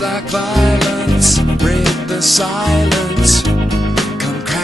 like violence, break the silence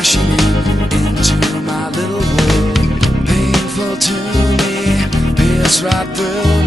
crashing in into my little world. Painful to me, pierce right through.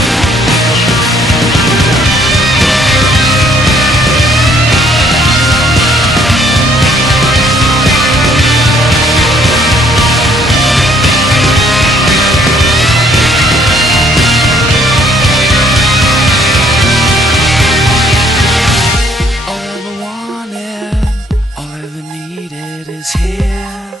Here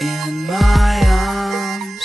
in my arms.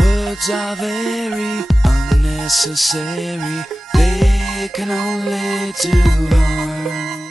Words are very unnecessary. They can only do harm.